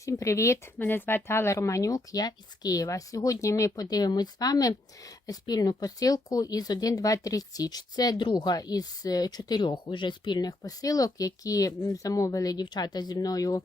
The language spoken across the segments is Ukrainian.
Всім привіт! Мене звати Алла Романюк, я із Києва. Сьогодні ми подивимось з вами спільну посилку із 1, 2, 3 Січ. Це друга із е, чотирьох уже спільних посилок, які замовили дівчата зі мною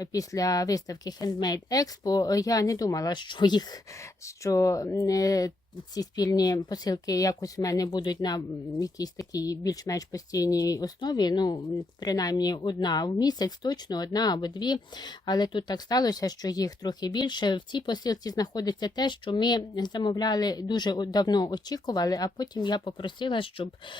е, після виставки Handmade Expo. Я не думала, що їх що е, ці спільні посилки якось в мене будуть на якійсь такій більш-менш постійній основі. Ну, принаймні одна в місяць, точно одна або дві. Але тут так сталося, що їх трохи більше. В цій посилці знаходиться те, що ми замовляли дуже давно очікували, а потім я попросила, щоб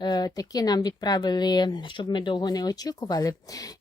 е, таки нам відправили, щоб ми довго не очікували.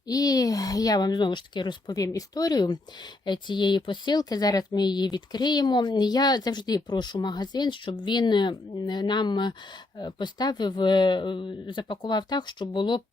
І я вам знову ж таки розповім історію е, цієї посилки. Зараз ми її відкриємо. Я завжди прошу магазин, щоб він е, нам е, поставив, е, запакував так, щоб було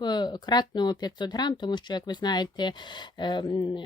в кратно 500 грам, тому що, як ви знаєте,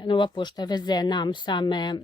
нова пошта везе нам саме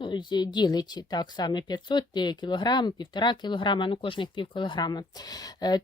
ну, ділить так саме 500 кілограм, півтора кілограма, ну кожних пів кілограма.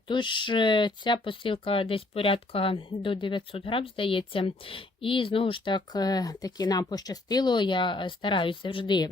Тож ця посилка десь порядка до 900 грам, здається. І знову ж так, е, таки нам пощастило. Я стараюся завжди е,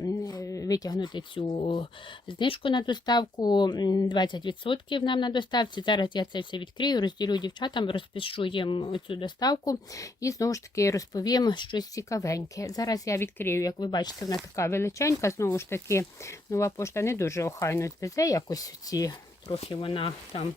витягнути цю знижку на доставку. м, 20% нам на доставці. Зараз я це все відкрию, розділю дівчатам, розпишу їм цю доставку і знову ж таки розповім щось цікавеньке. Зараз я відкрию, як ви бачите, вона така величенька. Знову ж таки, нова пошта не дуже охайно везе, якось ці трохи вона там.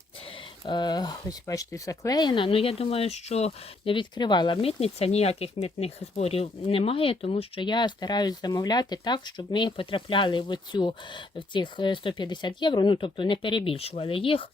Е, ось бачите, заклеєна. Ну, я думаю, що не відкривала митниця, ніяких митних зборів немає, тому що я стараюсь замовляти так, щоб ми потрапляли в оцю в цих е, 150 євро, ну тобто не перебільшували їх.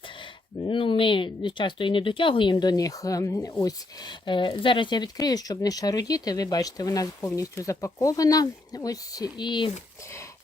Ну, Ми часто і не дотягуємо до них. ем, Ось Е, Зараз я відкрию, щоб не шарудіти. Ви бачите, вона повністю запакована. Ось і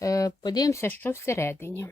е, подивимося, що всередині.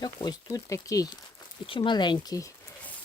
Так ось тут такий чималенький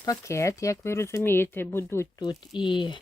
пакет. Як ви розумієте, будуть тут і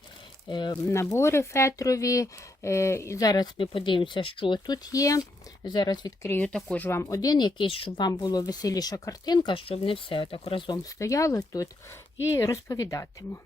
е, набори фетрові. Е, і зараз ми подивимося, що тут є. Зараз відкрию також вам один, якийсь, щоб вам було веселіша картинка, щоб не все так разом стояло тут. І розповідатиму.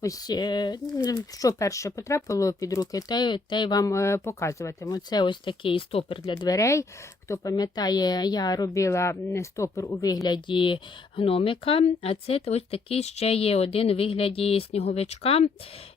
Ось, е, ну, що перше потрапило під руки, те, те й вам е, показуватиму. Це ось такий стопер для дверей. Хто пам'ятає, я робила стопер у вигляді гномика, а це ось такий ще є один у вигляді сніговичка.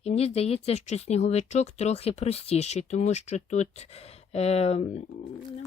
І мені здається, що сніговичок трохи простіший, тому що тут. Е,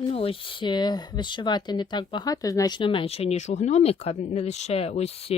ну, ось вишивати не так багато, значно менше, ніж у гномика. Лише ось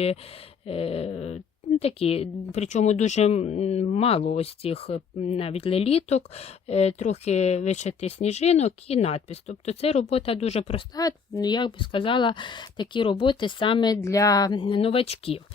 такі, причому дуже мало ось цих е, навіть леліток, е, трохи вишити сніжинок і надпис. Тобто це робота дуже проста, ну, як би сказала, такі роботи саме для новачків.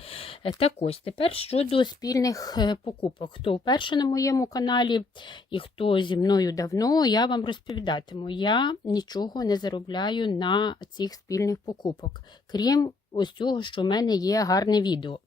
Е, Так ось, тепер щодо спільних покупок. Хто вперше на моєму каналі і хто зі мною давно, я вам розповідатиму. Я нічого не заробляю на цих спільних покупок, крім ось цього, що в мене є гарне відео.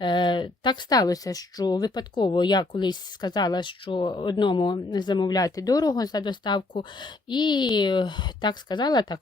Е, так сталося, що випадково я колись сказала, що одному замовляти дорого за доставку, і так сказала, так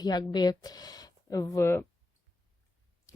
якби в.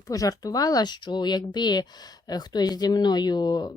Пожартувала, що якби е, хтось зі мною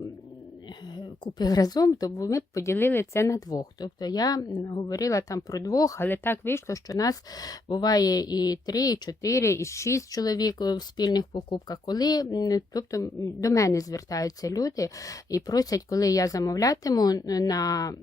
купив разом, то ми поділили це на двох. Тобто я говорила там про двох, але так вийшло, що нас буває і три, і чотири, і шість чоловік е, в спільних покупках. Коли тобто до мене звертаються люди і просять, коли я замовлятиму на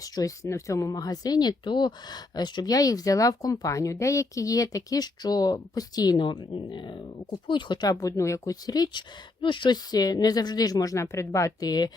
щось на цьому магазині, то е, щоб я їх взяла в компанію. Деякі є такі, що постійно е, купують хоча б одну якусь річ. Ну, щось не завжди ж можна придбати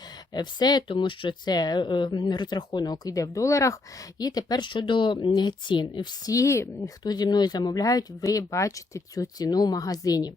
все, тому що це е, розрахунок йде в доларах. І тепер щодо цін. Всі, хто зі мною замовляють, ви бачите цю ціну в магазині.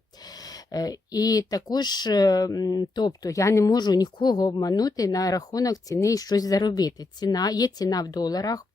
Е, І також, е, тобто, я не можу нікого обманути на рахунок ціни і щось заробити. Ціна, є ціна в доларах.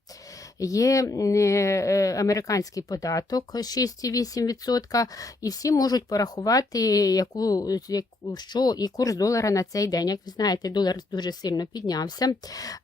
Є е, американський податок 6,8%, і всі можуть порахувати, яку, яку- що і курс долара на цей день. Як ви знаєте, долар дуже сильно піднявся,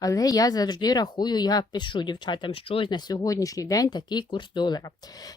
але я завжди рахую, я пишу дівчатам, що на сьогоднішній день такий курс долара.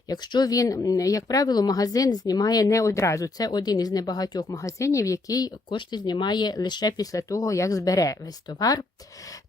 Якщо він, як правило, магазин знімає не одразу. Це один із небагатьох магазинів, який кошти знімає лише після того, як збере весь товар.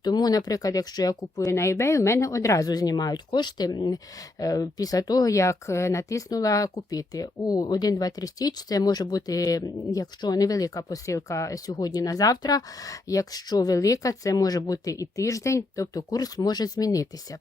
Тому, наприклад, якщо я купую на eBay, у мене одразу знімають кошти е, після того, як е, натиснула купити. У 1, 2, 3 стіч це може бути, якщо невелика посилка сьогодні на завтра, якщо велика, це може бути і тиждень, тобто курс може змінитися.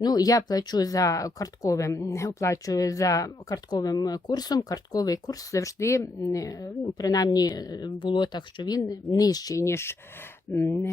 Ну, я плачу за картковим, оплачую за картковим курсом. Картковий курс завжди, ну, принаймні, е, було так, що він нижчий, ніж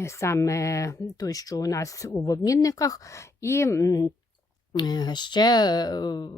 саме той, що у нас у обмінниках. І е, ще. е,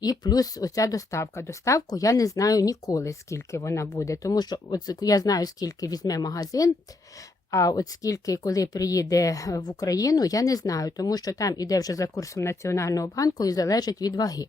І плюс оця доставка. Доставку я не знаю ніколи, скільки вона буде, тому що от я знаю, скільки візьме магазин, а от скільки, коли приїде в Україну, я не знаю, тому що там іде вже за курсом Національного банку і залежить від ваги.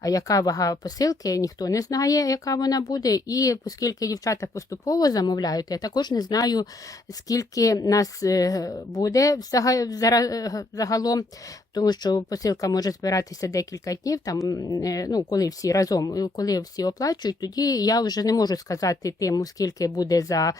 А яка вага посилки, ніхто не знає, яка вона буде. І оскільки дівчата поступово замовляють, я також не знаю, скільки нас е, буде е, загалом, тому що посилка може збиратися декілька днів, там, е, ну, коли всі разом, коли всі оплачують, тоді я вже не можу сказати тим, скільки буде за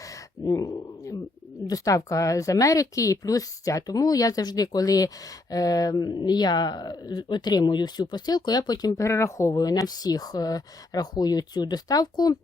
доставка з Америки і плюс ця. Тому я завжди, коли е, я отримую всю посилку, я потім перераховую на всіх, е, рахую цю доставку.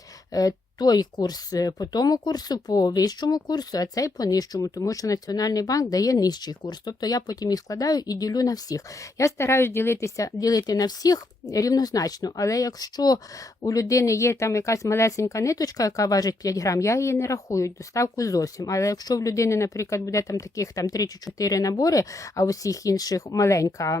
Е, той курс е, по тому курсу, по вищому курсу, а цей по нижчому, тому що Національний банк дає нижчий курс. Тобто я потім їх складаю і ділю на всіх. Я стараюсь ділитися, ділити на всіх рівнозначно, але якщо у людини є там якась малесенька ниточка, яка важить 5 грам, я її не рахую доставку зовсім. Але якщо в людини, наприклад, буде там таких там 3 чи 4 набори, а у всіх інших маленька,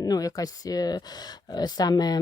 ну якась е, е, саме.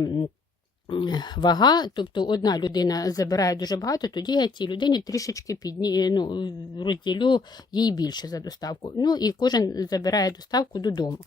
Вага, тобто одна людина забирає дуже багато, тоді я цій людині трішечки підні, ну, розділю їй більше за доставку. Ну і кожен забирає доставку додому.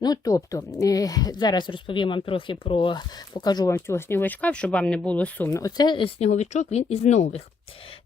Ну, тобто, е, зараз розповім вам трохи про покажу вам цього сніговичка, щоб вам не було сумно. Оце сніговичок, він із нових.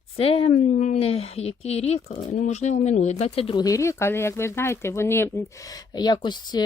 Це е, який рік, ну можливо, минулий, 22-й рік, але як ви знаєте, вони якось.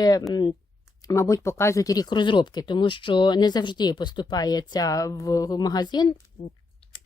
Мабуть, показують рік розробки, тому що не завжди поступає ця в магазин.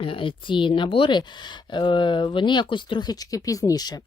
е, Ці набори, е, вони якось трохи пізніше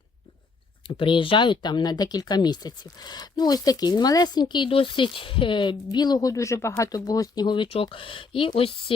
приїжджають там на декілька місяців. Ну, ось такий. Він малесенький, досить е, білого дуже багато, бо сніговичок. І ось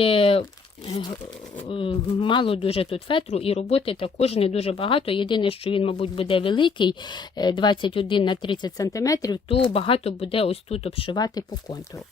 мало дуже тут фетру, і роботи також не дуже багато. Єдине, що він, мабуть, буде великий, е, 21 на 30 см, то багато буде ось тут обшивати по контуру.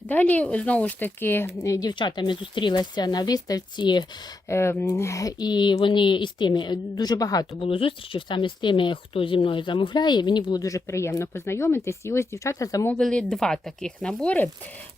Далі, знову ж таки, е, дівчатами зустрілася на виставці, ем, і вони із тими дуже багато було зустрічей саме з тими, хто зі мною замовляє. Мені було дуже приємно познайомитись. І ось дівчата замовили два таких набори.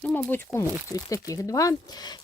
Ну, мабуть, комусь ось таких два.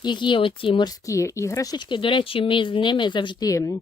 Їх є оці морські іграшечки. До речі, ми з ними завжди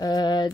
е,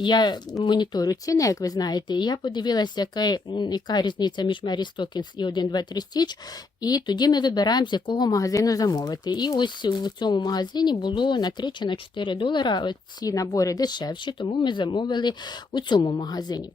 я моніторю ціни, як ви знаєте, і я подивилася, яка, яка різниця між Mary Stockings і 1, 2, 3 Stitch, і тоді ми вибираємо, з якого магазину замовити. І ось в цьому магазині було на 3 чи на 4 долара ці набори дешевші, тому ми замовили у цьому магазині.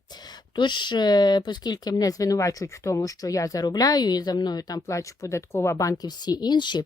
Тож, е, оскільки мене звинувачують в тому, що я заробляю і за мною там плачу податкова банки всі інші,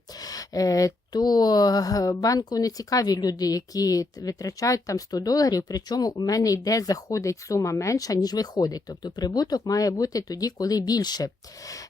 е, то е, банку не цікаві люди, які витрачають там 100 доларів, причому у мене йде заходить сума менша, ніж виходить. Тобто прибуток має бути тоді, коли більше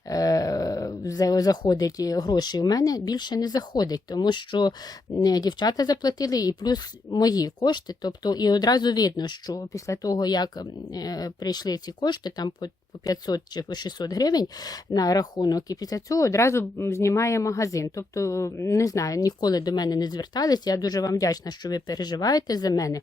е, заходить грошей. У мене більше не заходить, тому що е, дівчата заплатили і плюс мої кошти. Тобто, і одразу видно, що після того, як е, прийшли ці кошти, там по, по 500 чи по 600 гривень на рахунок, і після цього одразу знімає магазин. Тобто, не знаю, ніколи до мене не звертались. Я дуже вам вдячна, що ви переживаєте за мене.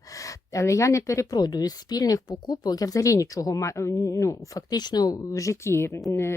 Але я не перепродаю з спільних покупок. Я взагалі нічого ну, фактично в житті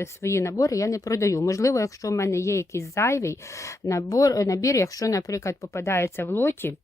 свої набори я не продаю. Можливо, якщо в мене є якийсь зайвий набор, набір, якщо, наприклад, попадається в лоті,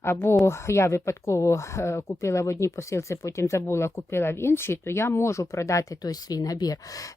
або я випадково е, купила в одній посилці, потім забула, купила в іншій, то я можу продати той свій набір.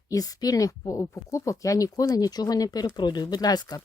Із спільних покупок я ніколи нічого не перепродаю. Будь ласка,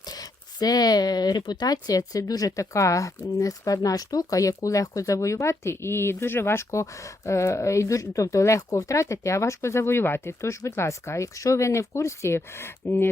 це репутація, це дуже така складна штука, яку легко завоювати, і дуже важко, е, і дуже, тобто легко втратити, а важко завоювати. Тож, будь ласка, якщо ви не в курсі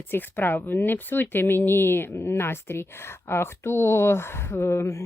цих справ, не псуйте мені настрій. А хто, е,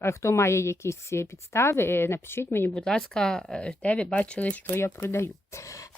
а хто має якісь підстави, е, напишіть мені, будь ласка, де ви бачили, що я продаю.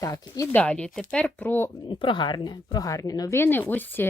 Так, і далі. Тепер про, про гарне, про гарні новини. Ось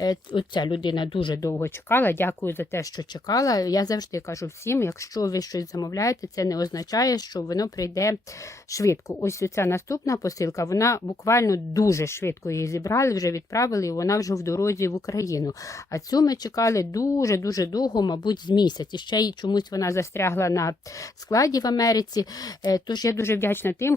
е, оця людина дуже довго чекала. Дякую за те, що чекала. Я завжди кажу всім, якщо ви щось замовляєте, це не означає, що воно прийде швидко. Ось ця наступна посилка, вона буквально дуже швидко її зібрали, вже відправили, і вона вже в дорозі в Україну. А цю ми чекали дуже-дуже довго, мабуть, з місяць. І ще й чомусь вона застрягла на складі в Америці. Е, Тож я дуже вдячна тим,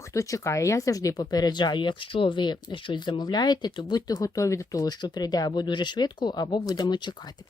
хто чекає. Я завжди попереджаю, якщо ви щось замовляєте, то будьте готові до того, що прийде або дуже швидко, або будемо чекати.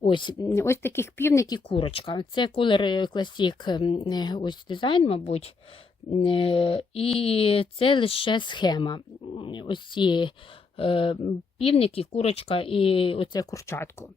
Ось ось таких півник і курочка. Це колер Classic е, ось дизайн, мабуть. Е, І це лише схема. Ось ці е, півники, курочка і оце курчатко.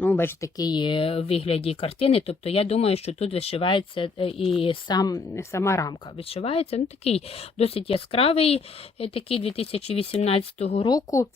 Ну, бачите, такий вигляді картини. Тобто я думаю, що тут вишивається е, і сам, сама рамка вишивається. Ну, такий досить яскравий, е, такий 2018 року.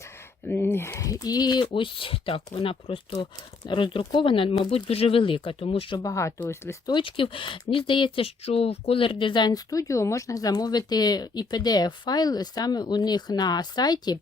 І ось так, вона просто роздрукована, мабуть, дуже велика, тому що багато ось листочків. Мені здається, що в Color Design Studio можна замовити і PDF-файл саме у них на сайті,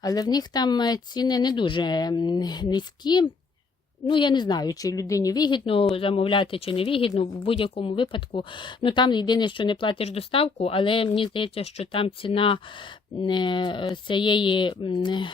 але в них там е, ціни не дуже низькі. Ну, я не знаю, чи людині вигідно замовляти, чи не вигідно. В будь-якому випадку. Ну там єдине, що не платиш доставку, але мені здається, що там ціна е, цієї. е,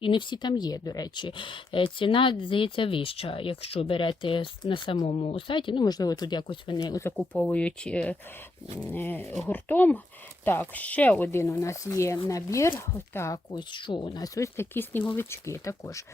І не всі там є, до речі. Е, Ціна, здається, вища, якщо берете на самому сайті. Ну, можливо, тут якось вони закуповують гуртом. Так, ще один у нас є набір. Отак, ось що у нас? Ось такі сніговички також.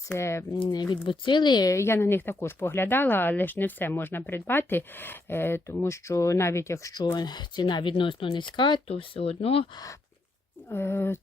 Це від буцили. Я на них також поглядала, але ж не все можна придбати, е, тому що навіть якщо ціна відносно низька, то все одно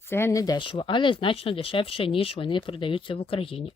це не дешево, але значно дешевше, ніж вони продаються в Україні.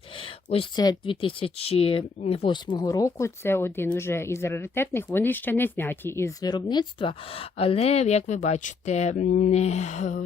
Ось це 2008 року, це один уже із раритетних. Вони ще не зняті із виробництва, але, як ви бачите, е,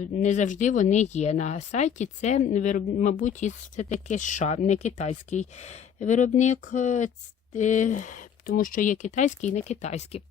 не завжди вони є на сайті. Це, мабуть, все-таки США, не китайський виробник. Тому що є китайські і не китайські.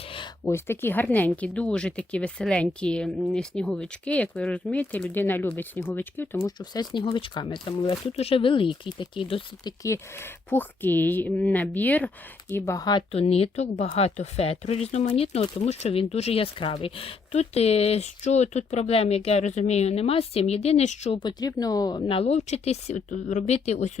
Ось такі гарненькі, дуже такі веселенькі сніговички. Як ви розумієте, людина любить сніговичків, тому що все сніговичками замовила. Тут уже великий, такий досить такий пухкий набір і багато ниток, багато фетру різноманітного, тому що він дуже яскравий. Тут е, що тут проблем, як я розумію, нема з цим. Єдине, що потрібно наловчитись, робити ось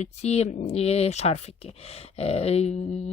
оці е, шарфики. Е,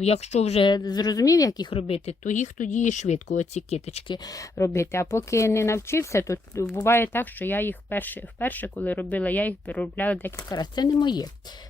Якщо вже зрозумів, як їх робити, то їх тоді і швидко оці киточки робити. А поки не навчився, то буває так, що я їх вперше, вперше коли робила, я їх переробляла декілька разів. Це не моє.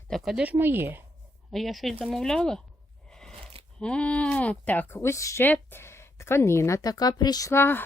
Так, а де ж моє? А я щось замовляла? А, так, ось ще тканина така прийшла.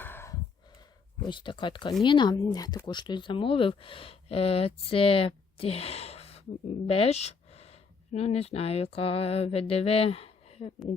Ось така тканина. Також хтось замовив. Е, Це е, беж. Ну, не знаю, яка ВДВ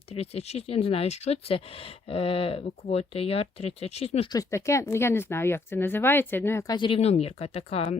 36, я не знаю, що це. Е, Квоти яр 36, ну щось таке. Ну, я не знаю, як це називається. Ну, якась рівномірка, така,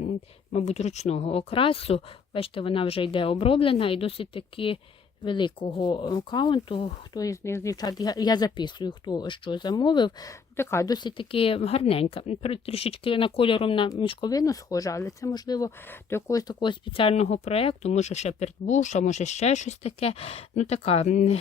мабуть, ручного окрасу. Бачите, вона вже йде оброблена і досить таки великого аккаунту. Хто із них з я, я записую, хто що замовив. Така досить таки гарненька. Трішечки на кольором на мішковину схожа, але це можливо до якогось такого спеціального проєкту, може ще пертбуш, а може ще щось таке. Ну така е,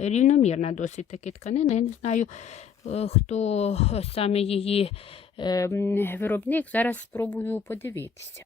рівномірна досить таки тканина. Я не знаю, е, хто саме її е, виробник. Зараз спробую подивитися.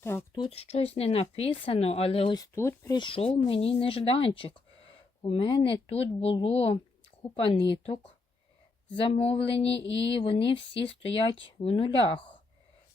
Так, тут щось не написано, але ось тут прийшов мені нежданчик. У мене тут було купа ниток замовлені, і вони всі стоять в нулях.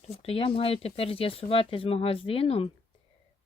Тобто я маю тепер з'ясувати з магазином,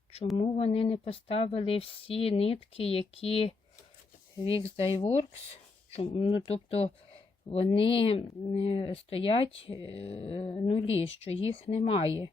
чому вони не поставили всі нитки, які Wix Dyeworks. Чому- Ну, тобто вони е, стоять е, нулі, що їх немає.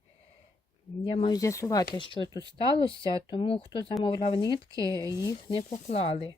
Я маю з'ясувати, що тут сталося, тому хто замовляв нитки, їх не поклали.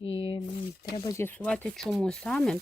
І треба з'ясувати, чому саме.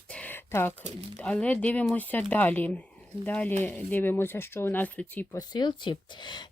Так, але дивимося далі. Далі дивимося, що у нас у цій посилці.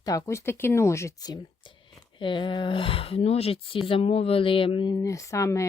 Так, ось такі ножиці. Е, ножиці замовили саме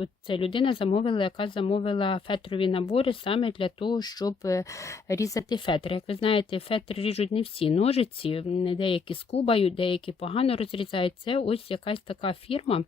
е, ця людина замовила, яка замовила фетрові набори саме для того, щоб е, різати фетр. Як ви знаєте, фетр ріжуть не всі ножиці, деякі скубають, деякі погано розрізають. Це ось якась така фірма,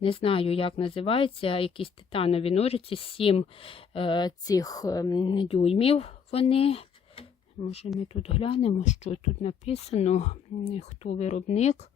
не знаю, як називається, якісь титанові ножиці, сім цих дюймів вони. Може, ми тут глянемо, що тут написано, хто виробник.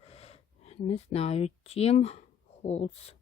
Не знаю, Тім Холс.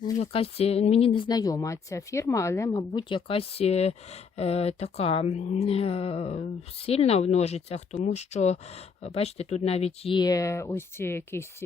Ну, якась е, мені не знайома ця фірма, але, мабуть, якась е, е, така е, сильна в ножицях, тому що, е, бачите, тут навіть є ось якийсь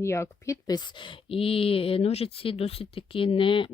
як підпис, і ножиці досить таки не,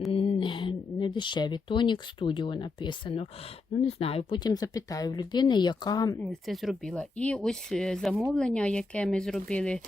не, дешеві. Тонік Studio написано. Ну, не знаю, потім запитаю в людини, яка це зробила. І ось замовлення, яке ми зробили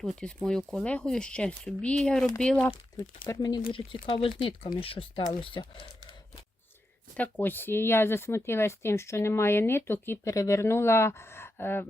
Тут із моєю колегою ще собі я робила. Тут тепер мені дуже цікаво з нитками, що сталося. Так ось, я засмутилась тим, що немає ниток, і перевернула е,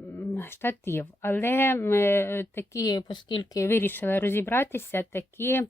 штатив. Але е, такі, оскільки вирішила розібратися, такі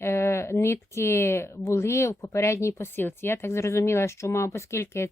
е, нитки були в попередній посилці. Я так зрозуміла, що мав, оскільки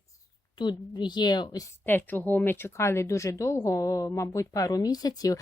Тут є ось те, чого ми чекали дуже довго, мабуть, пару місяців.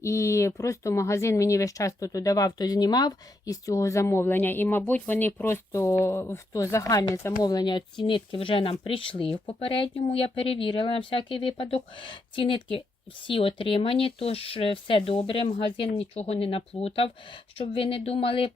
І просто магазин мені весь час то давав, то знімав із цього замовлення. І, мабуть, вони просто в то загальне замовлення ці нитки вже нам прийшли в попередньому. Я перевірила на всякий випадок. Ці нитки всі отримані, тож е, все добре. Магазин нічого не наплутав, щоб ви не думали.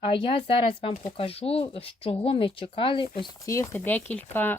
А я зараз вам покажу, з чого ми чекали ось цих декілька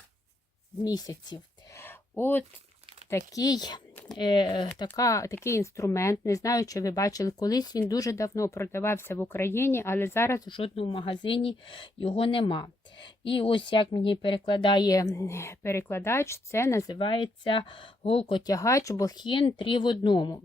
місяців. От такий, е, така, такий інструмент. Не знаю, чи ви бачили, колись він дуже давно продавався в Україні, але зараз в жодному магазині його нема. І ось як мені перекладає перекладач, це називається голкотягач Бохін 3 в одному.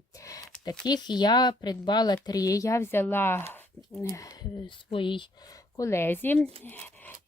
Таких я придбала три. Я взяла е, своїй колезі.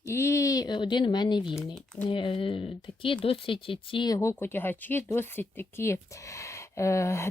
І один у мене вільний. Е, Такі досить ці голкотягачі досить такі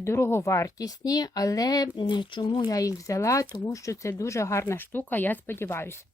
дороговартісні, але чому я їх взяла? Тому що це дуже гарна штука, я сподіваюся.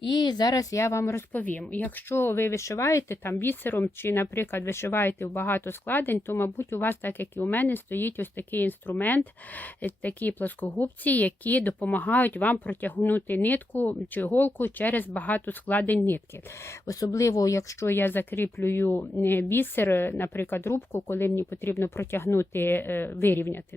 І зараз я вам розповім. Якщо ви вишиваєте там бісером, чи, наприклад, вишиваєте в багато складень, то, мабуть, у вас, так як і у мене, стоїть ось такий інструмент, е, такі плоскогубці, які допомагають вам протягнути нитку чи голку через багато складень нитки. Особливо, якщо я закріплюю е, бісер, е, наприклад, рубку, коли мені потрібно протягнути, е, вирівняти,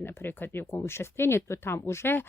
наприклад, в якомусь частині, то там вже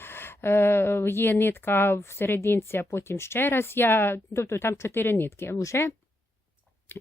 е, є нитка в серединці, а потім ще раз я, тобто там чотири нитки вже.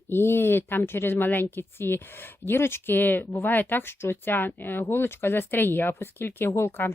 І там через маленькі ці дірочки буває так, що ця е, голочка застряє, а оскільки голка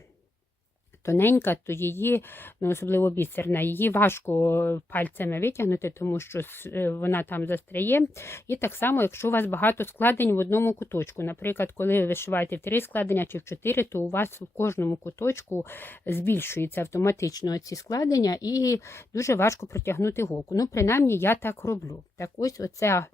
тоненька, то її, ну, особливо бісерна, її важко пальцями витягнути, тому що е, вона там застряє. І так само, якщо у вас багато складень в одному куточку. Наприклад, коли ви вишиваєте в три складення чи в чотири, то у вас в кожному куточку збільшується автоматично ці складення, і дуже важко протягнути голку. Ну, принаймні, я так роблю. Так ось оця.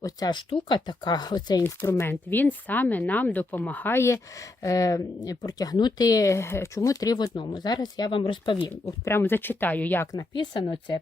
Оця штука, така, оцей інструмент, він саме нам допомагає е, протягнути чому три в одному. Зараз я вам розповім. От прямо зачитаю, як написано це.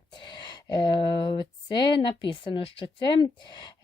Е, це написано, що це,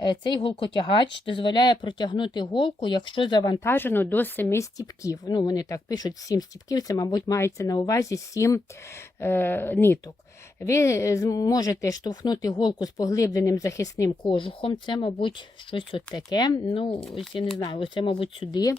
е, цей голкотягач дозволяє протягнути голку, якщо завантажено до 7 стіпків. Ну, вони так пишуть 7 стіпків, це, мабуть, мається на увазі 7 е, ниток. Ви зможете штовхнути голку з поглибленим захисним кожухом. Це, мабуть, щось от таке. Ну, ось я не знаю, оце, мабуть, сюди.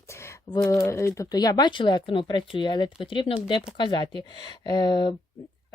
В, тобто я бачила, як воно працює, але потрібно буде показати. Е,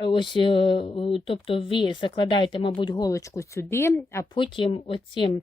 Ось, е, тобто ви закладаєте, мабуть, голочку сюди, а потім оцим,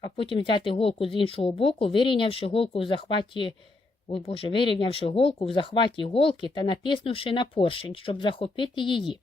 а потім взяти голку з іншого боку, вирівнявши голку в захваті. Ой Боже, вирівнявши голку в захваті голки та натиснувши на поршень, щоб захопити її.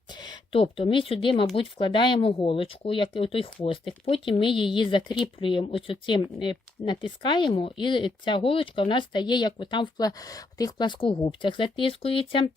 Тобто ми сюди, мабуть, вкладаємо голочку, як і той хвостик, потім ми її закріплюємо, ось оцим е, натискаємо, і ця голочка в нас стає, як там в, тих пласкогубцях затискується.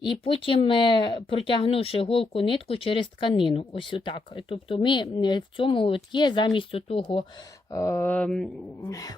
І потім, е, протягнувши голку нитку через тканину. Ось отак. Тобто ми е, в цьому от є замість того,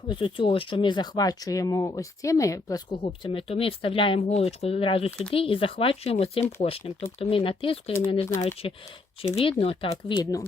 ось цього, що ми захвачуємо ось цими пласкогубцями, то ми вставляємо голочку одразу сюди і захвачуємо цим поршнем. Тобто ми натискуємо, я не знаю, чи, чи видно, так, видно.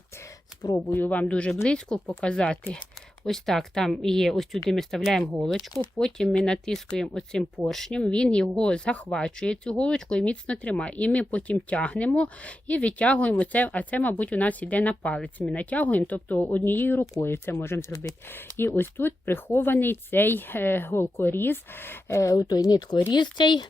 Спробую вам дуже близько показати. Ось так, там є, ось сюди ми вставляємо голочку, потім ми натискуємо оцим поршнем, він його захвачує, цю голочку і міцно тримає. І ми потім тягнемо і витягуємо це, а це, мабуть, у нас йде на палець. Ми натягуємо, тобто однією рукою це можемо зробити. І ось тут прихований цей е, голкоріз, е, той ниткоріз цей.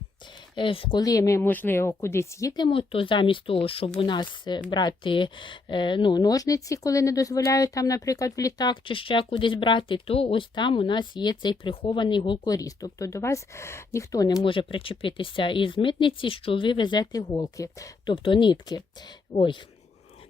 Е, Коли ми, можливо, кудись їдемо, то замість того, щоб у нас е, брати е, ну, ножниці, коли не дозволяють там, наприклад, в літак чи ще кудись брати, то ось там у нас є цей прихований голкоріз. Тобто до вас ніхто не може причепитися із митниці, що ви везете голки, тобто нитки. Ой,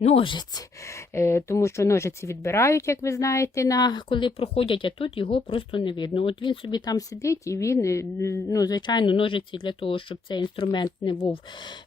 ножиці. Е, Тому що ножиці відбирають, як ви знаєте, на коли проходять, а тут його просто не видно. От він собі там сидить, і він, е, ну, звичайно, ножиці для того, щоб цей інструмент не був,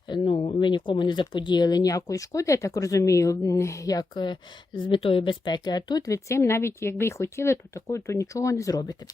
е, ну, ви нікому не заподіяли ніякої шкоди, я так розумію, як з метою безпеки. А тут ви цим навіть якби й хотіли, то такого то нічого не зробите.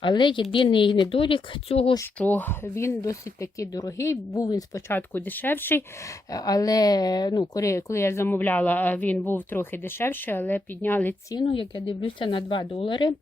Але єдиний недолік цього, що він досить таки дорогий. Був він спочатку дешевший, але ну, коли, я замовляла, він був трохи дешевший, але підняли ціну, як я дивлюся, на 2 долари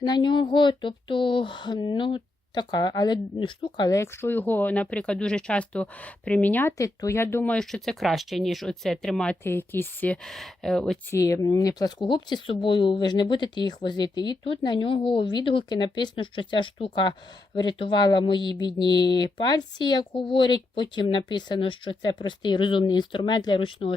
на нього. Тобто, ну, така але штука, але якщо його, наприклад, дуже часто приміняти, то я думаю, що це краще, ніж оце тримати якісь е, оці пласкогубці з собою. Ви ж не будете їх возити. І тут на нього відгуки написано, що ця штука врятувала мої бідні пальці, як говорять. Потім написано, що це простий розумний інструмент для ручного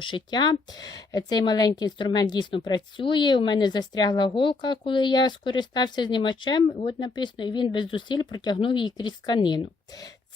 шиття. Е, Цей маленький інструмент дійсно працює. У мене застрягла голка, коли я скористався знімачем. От написано, і він без зусиль протягнув її крізь тканину.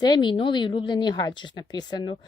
Це мій новий улюблений гаджет написано.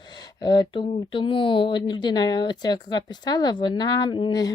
Е, Тому, людина, ця, яка писала, вона,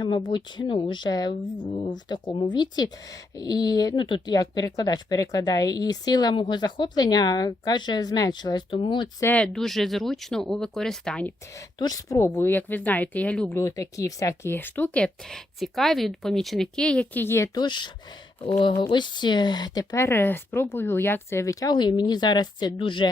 мабуть, ну, вже в, в такому віці. І ну, тут як перекладач перекладає, і сила мого захоплення каже, зменшилась, тому це дуже зручно у використанні. Тож спробую, як ви знаєте, я люблю такі всякі штуки, цікаві помічники, які є. Тож ось е, тепер е, спробую, як це витягує. Мені зараз це дуже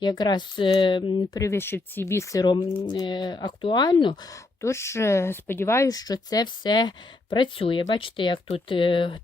якраз е, при вишивці бісером е, актуально. Тож е, сподіваюся, що це все працює. Бачите, як тут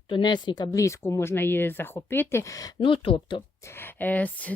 тонесенька, близько можна її захопити. Ну, тобто,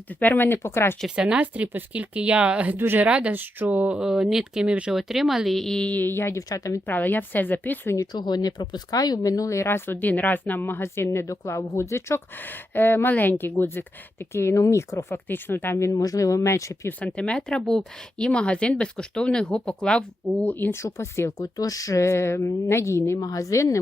тепер в мене покращився настрій, оскільки я дуже рада, що е, нитки ми вже отримали, і я дівчатам відправила. Я все записую, нічого не пропускаю. Минулий раз один раз нам магазин не доклав гудзичок. Е, Маленький гудзик, такий ну, мікро, фактично, там він, можливо, менше пів сантиметра був. І магазин безкоштовно його поклав у іншу посилку. Тож е, надійний магазин, не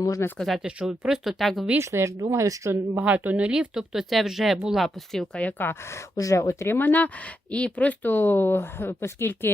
можна сказати, що просто так вийшло. Я ж думаю, що багато нулів, тобто це вже була посилка, яка вже отримана. І просто, е, оскільки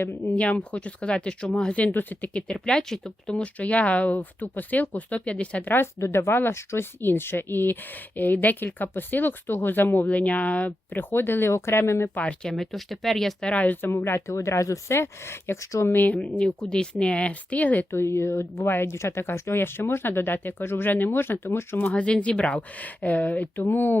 я вам хочу сказати, що магазин досить таки терплячий, тому що я в ту посилку 150 разів додавала щось інше. І е, декілька посилок з того замовлення приходили окремими партіями. Тож тепер я стараюся замовляти одразу все. Якщо ми кудись не встигли, то й, буває, дівчата кажуть, о, я ще можна додати. Я кажу, вже не можна, тому що магазин зібрав. Е, Тому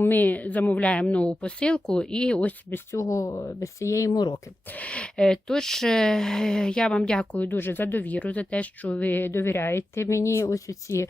ми замовляємо нову посилку і ось без цього, без цієї мороки. Е, Тож е, я вам дякую дуже за довіру, за те, що ви довіряєте мені ось ці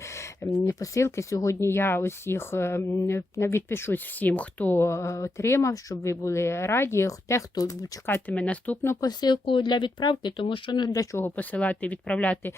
посилки. Сьогодні я ось їх ем, відпишусь всім, хто е, отримав, щоб ви були раді. Те, хто чекатиме наступну посилку для відправки, тому що ну для чого посилати, відправляти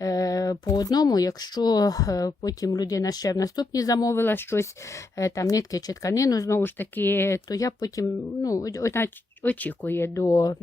е, по одному, якщо е, потім людина ще в наступній замовила щось, е, там нитки чи тканину, знову ж таки, то я потім ну, одна очікує до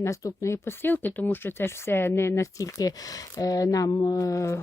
наступної посилки, тому що це ж все не настільки е, нам е,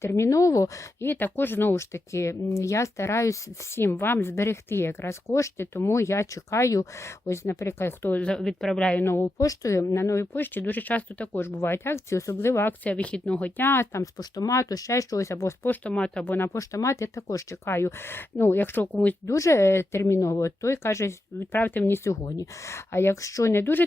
терміново. І також, знову ж таки, я стараюсь всім вам зберегти якраз кошти, тому я чекаю, ось, наприклад, хто відправляє новою поштою, на новій пошті дуже часто також бувають акції, особливо акція вихідного дня, там з поштомату, ще щось, або з поштомату, або на поштомат. Я також чекаю. Ну, якщо комусь дуже е, терміново, той каже, відправте мені сьогодні. А якщо не дуже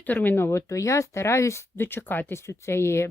терміново, то я стараюсь дочекатись у цієї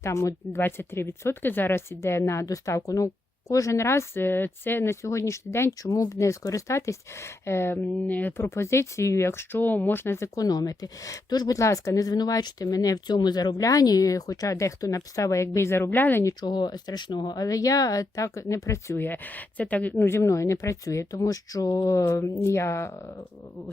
там от 23% зараз іде на доставку. Ну, Кожен раз е, це на сьогоднішній день, чому б не скористатись е, пропозицією, якщо можна зекономити. Тож, будь ласка, не звинувачуйте мене в цьому зароблянні, хоча дехто написав, якби й заробляли, нічого страшного, але я так не працює. Це так ну, зі мною не працює, тому що я е,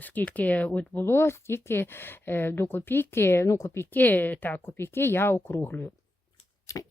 скільки от було, стільки е, до копійки, ну копійки, так, копійки я округлюю.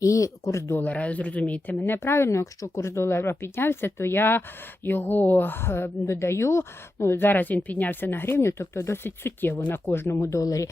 І курс долара, зрозумійте мене правильно, якщо курс долара піднявся, то я його е, додаю. Ну, зараз він піднявся на гривню, тобто досить суттєво на кожному доларі.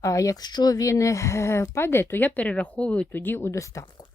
А якщо він е, падає, то я перераховую тоді у доставку.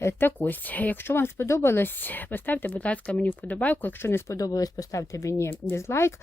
Е, Так ось, якщо вам сподобалось, поставте, будь ласка, мені вподобайку. Якщо не сподобалось, поставте мені дизлайк.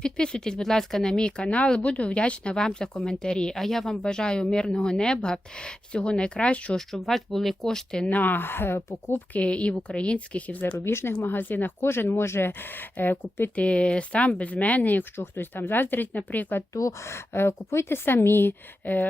Підписуйтесь, будь ласка, на мій канал. Буду вдячна вам за коментарі. А я вам бажаю мирного неба, всього найкращого, щоб у вас були кошти на е, покупки і в українських, і в зарубіжних магазинах. Кожен може е, купити сам без мене. Якщо хтось там заздрить, наприклад, то е, купуйте самі.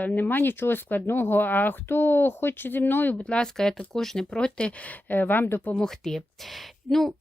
Нема нічого складного. А хто хоче зі мною, будь ласка, я також не проти вам допомогти. Ну,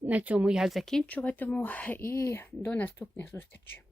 на цьому я закінчуватиму і до наступних зустрічей.